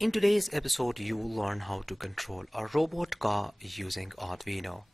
In today's episode, you will learn how to control a robot car using Arduino,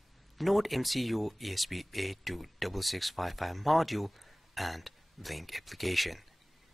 Node MCU ESP826655 module, and Blynk application.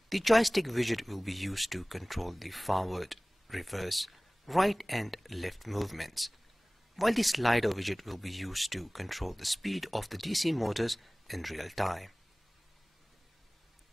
The joystick widget will be used to control the forward, reverse, right and left movements, while the slider widget will be used to control the speed of the DC motors in real time.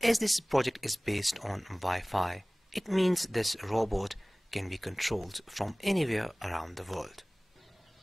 As this project is based on Wi-Fi, it means this robot can be controlled from anywhere around the world.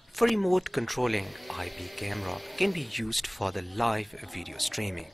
For remote controlling, IP camera can be used for the live video streaming.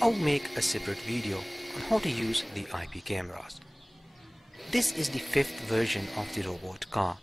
I'll make a separate video on how to use the IP cameras. This is the fifth version of the robot car.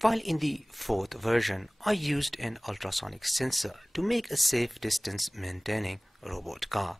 While in the fourth version, I used an ultrasonic sensor to make a safe distance maintaining robot car.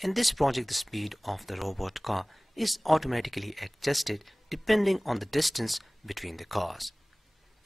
In this project, the speed of the robot car is automatically adjusted depending on the distance between the cars.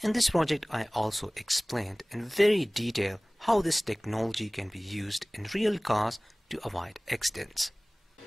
In this project, I also explained in very detail how this technology can be used in real cars to avoid accidents.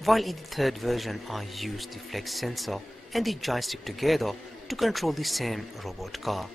While in the third version, I used the flex sensor and the joystick together to control the same robot car.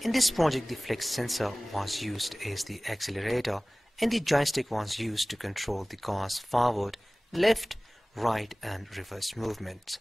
In this project, the flex sensor was used as the accelerator and the joystick was used to control the car's forward, left, right and reverse movements.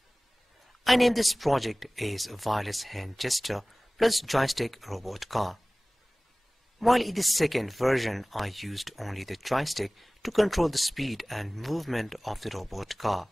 I named this project as Wireless Hand Gesture plus Joystick Robot Car. While in the second version I used only the joystick to control the speed and movement of the robot car.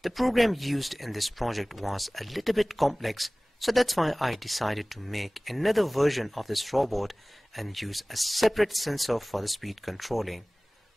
The program used in this project was a little bit complex so that's why I decided to make another version of this robot and use a separate sensor for the speed controlling.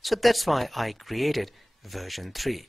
So that's why I created version 3.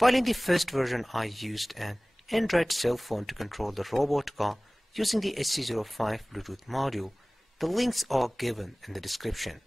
While in the first version I used an Android cell phone to control the robot car using the HC05 Bluetooth module, the links are given in the description.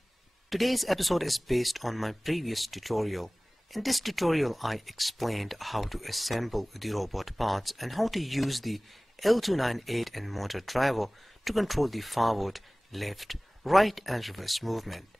Today's episode is based on my previous tutorial. In this tutorial I explained how to assemble the robot parts and how to use the L298N motor driver to control the forward, left, right and reverse movement.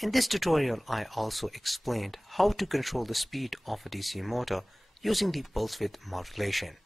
In this tutorial, I also explained how to control the speed of a DC motor using the pulse width modulation.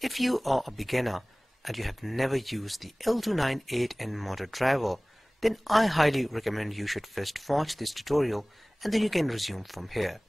If you are a beginner and you have never used the L298N motor driver, then I highly recommend you should first watch this tutorial and then you can resume from here.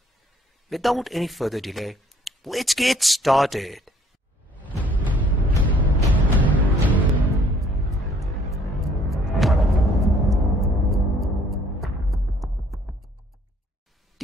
Without any further delay, let's get started.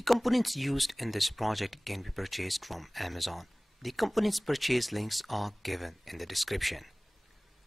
The components used in this project can be purchased from Amazon. The components purchase links are given in the description.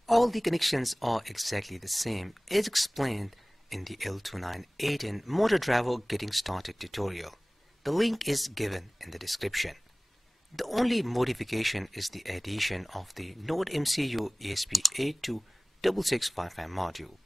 All the connections are exactly the same as explained in the L298N motor driver getting started tutorial. The link is given in the description. The only modification is the addition of the Node MCU ESP826655 module.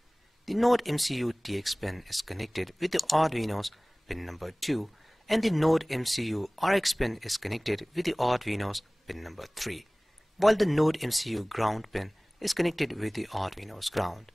The Node MCU TX pin is connected with the Arduino's pin number 2 and the Node MCU RX pin is connected with the Arduino's pin number 3, while the Node MCU ground pin is connected with the Arduino's ground.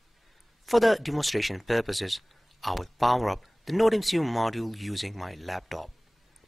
For the demonstration purposes, I will power up the Node MCU module using my laptop.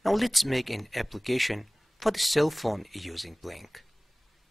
Now let's make an application for the cell phone using Blynk.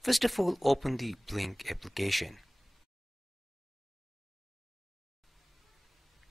First of all, open the Blynk application.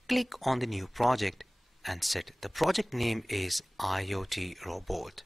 Click on the new project and set the project name is IoT Robot.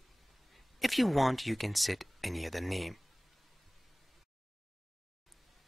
If you want, you can set any other name.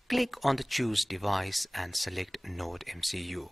Click on the Choose Device and select Node MCU.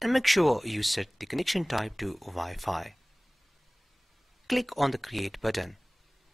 And make sure you set the connection type to Wi-Fi. Click on the Create button.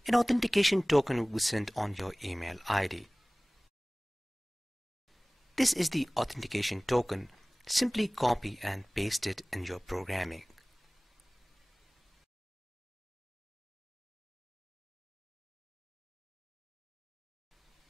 An authentication token will be sent on your email ID. This is the authentication token. Simply copy and paste it in your programming.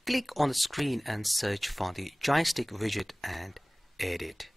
Click on the screen and search for the joystick widget and edit.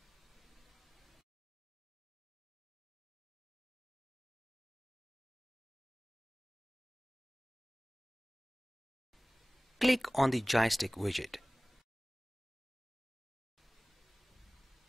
Click on the joystick widget.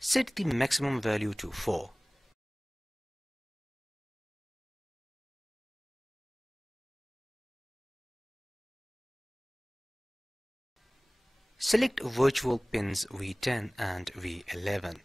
Set the maximum value to 4. Select virtual pins V10 and V11.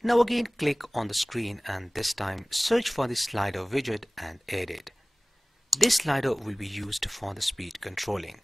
Now again click on the screen and this time search for the slider widget and add it. This slider will be used for the speed controlling.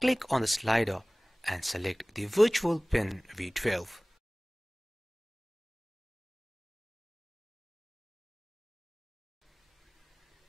Click on the slider and select the virtual pin V12.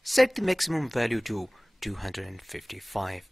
Set the maximum value to 255.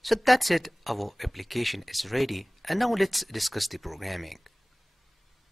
So that's it, our application is ready and now let's discuss the programming.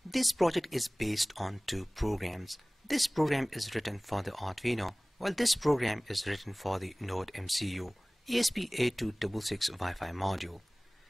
This project is based on two programs. This program is written for the Arduino while this program is written for the Node MCU ESP8266 Wi-Fi module.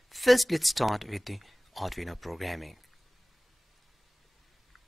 First let's start with the Arduino programming.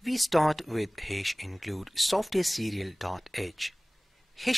We start with hash include software. Hash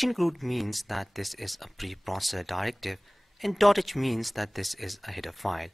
include means that this is a preprocessor directive and .h means that this is a header file.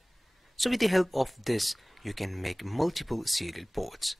So with the help of this you can make multiple serial ports.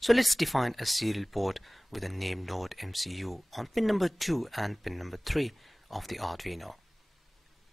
So let's define a serial port with a name node MCU on pin number 2 and pin number 3 of the Arduino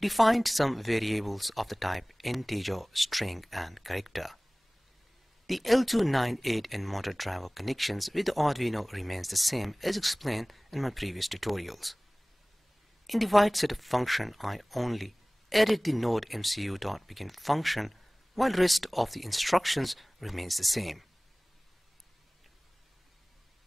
defined some variables of the type integer, string, and character. The L298N motor driver connections with the Arduino remains the same as explained in my previous tutorials. In the void setup function, I only added the node MCU.begin function while rest of the instructions remains the same.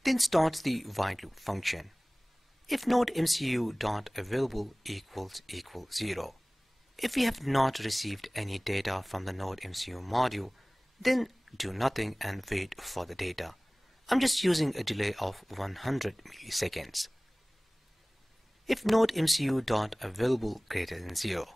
Then starts the while loop function if node MCU dot available equals equal 0. If we have not received any data from the node MCU module, then do nothing and wait for the data. I'm just using a delay of 100 milliseconds. If node MCU dot available greater than 0.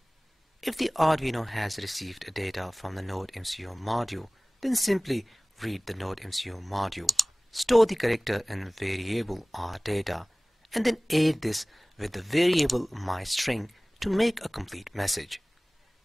If the Arduino has received data from the node MCU module, then simply read the node MCU module. Store the character in variable R data and then add this with the variable myString to make a complete message.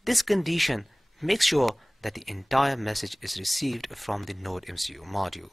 This condition makes sure that the entire message is received from the NodeMCU module.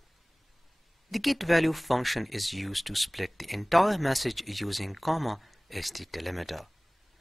The getValue function is used to split the entire message using comma as the delimiter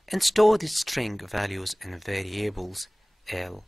and store the string values in variables L,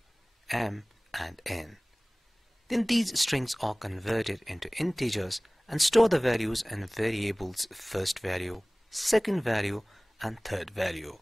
M, and N. Then these strings are converted into integers and store the values in variables first value, second value and third value.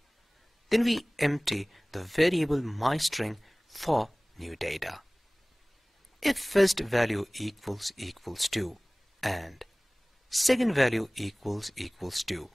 Then we empty the variable myString for new data. If first value equals equals to and second value equals equals to,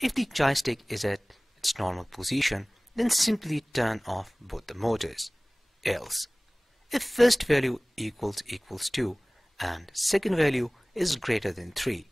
if the joystick is at its normal position, then simply turn off both the motors. Else, if first value equals equals to and second value is greater than 3.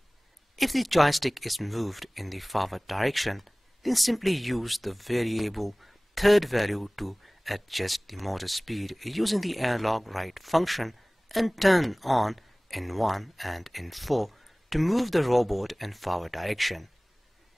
If the joystick is moved in the forward direction, then simply use the variable third value to adjust the motor speed using the analog write function and turn on N1 and N4 to move the robot in forward direction.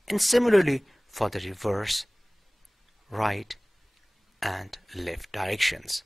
And similarly for the reverse, right and left directions.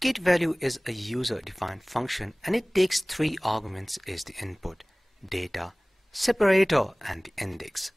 GetValue is a user-defined function and it takes three arguments as the input, data, separator and the index.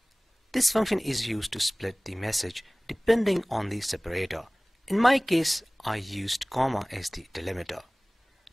This function is used to split the message depending on the separator. In my case, I used comma as the delimiter.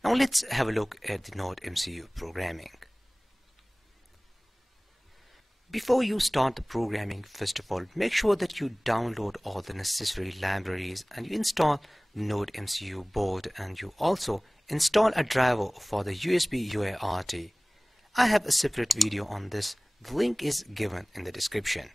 Now let's have a look at the Node MCU programming. Before you start the programming, first of all, make sure that you download all the necessary libraries and you install Node MCU board and you also install a driver for the USB UART. I have a separate video on this. The link is given in the description.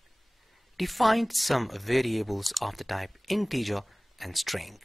Define some variables of the type integer and string.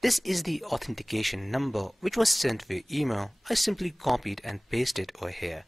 This is the authentication number which was sent via email. I simply copied and pasted over here.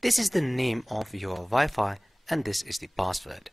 This is the name of your Wi-Fi and this is the password.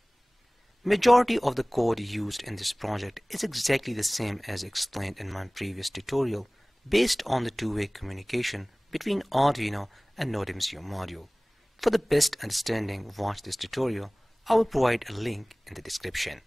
Majority of the code used in this project is exactly the same as explained in my previous tutorial based on the two-way communication between Arduino and NodeMCU module. For the best understanding, watch this tutorial. I will provide a link in the description.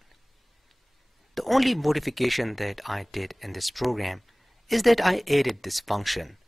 The only modification that I did in this program is that I added this function.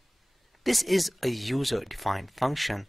This is a user-defined function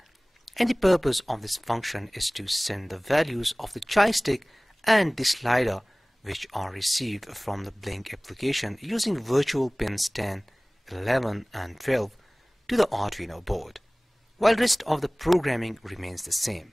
and the purpose of this function is to send the values of the joystick and the slider which are received from the Blynk application using virtual pins 10, 11 and 12 to the Arduino board, while rest of the programming remains the same.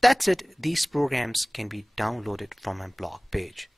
That's it, these programs can be downloaded from my blog page.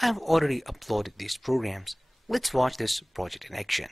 I have already uploaded these programs. Let's watch this project in action.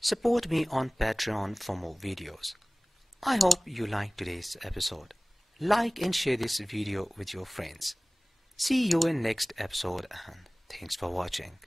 Support me on Patreon for more videos. I hope you liked today's episode. Like and share this video with your friends. See you in next episode and thanks for watching.